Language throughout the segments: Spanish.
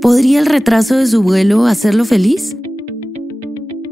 ¿Podría el retraso de su vuelo hacerlo feliz?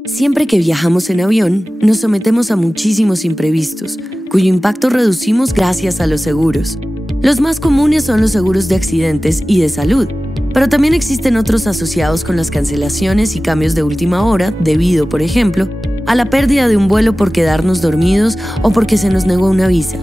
Siempre que viajamos en avión, nos sometemos a muchísimos imprevistos, cuyo impacto reducimos gracias a los seguros. Los más comunes son los seguros de accidentes y de salud, pero también existen otros asociados con las cancelaciones y cambios de última hora debido, por ejemplo, a la pérdida de un vuelo por quedarnos dormidos o porque se nos negó una visa.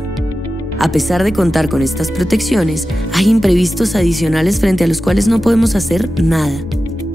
A pesar de contar con estas protecciones, hay imprevistos adicionales frente a los cuales no podemos hacer nada,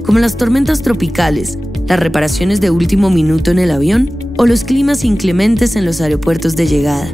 como las tormentas tropicales, las reparaciones de último minuto en el avión o los climas inclementes en los aeropuertos de llegada.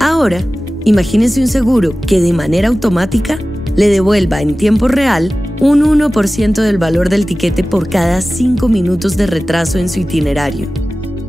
Ahora, imagínese un seguro que de manera automática le devuelva en tiempo real un 1% del valor del tiquete por cada 5 minutos de retraso en su itinerario,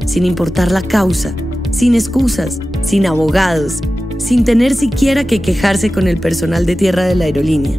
sin importar la causa, sin excusas, sin abogados, sin tener siquiera que quejarse con el personal de tierra de la aerolínea.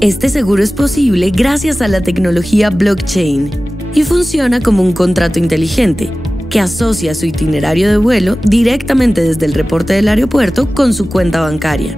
Este seguro es posible gracias a la tecnología blockchain y funciona como un contrato inteligente que asocia su itinerario de vuelo directamente desde el reporte del aeropuerto con su cuenta bancaria.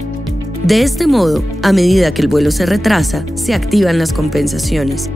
De este modo, a medida que el vuelo se retrasa, se activan las compensaciones.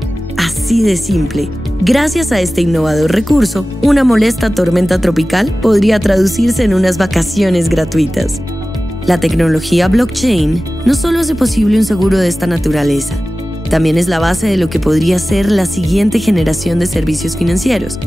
Así de simple. Gracias a este innovador recurso, una molesta tormenta tropical podría traducirse en unas vacaciones gratuitas. La tecnología blockchain no solo hace posible un seguro de esta naturaleza, también es la base de lo que podría ser la siguiente generación de servicios financieros.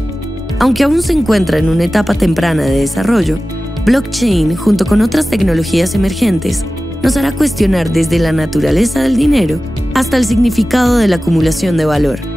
Aunque aún se encuentra en una etapa temprana de desarrollo, blockchain, junto con otras tecnologías emergentes, nos hará cuestionar desde la naturaleza del dinero hasta el significado de la acumulación de valor.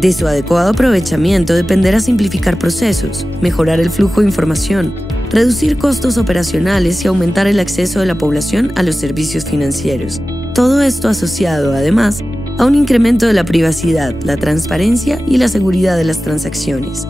De su adecuado aprovechamiento dependerá simplificar procesos, mejorar el flujo de información, reducir costos operacionales y aumentar el acceso de la población a los servicios financieros. Todo esto asociado, además, a un incremento de la privacidad, la transparencia y la seguridad de las transacciones.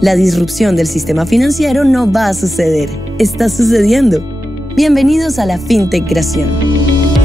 La disrupción del sistema financiero no va a suceder, está sucediendo. Bienvenidos a la FinTech Creación.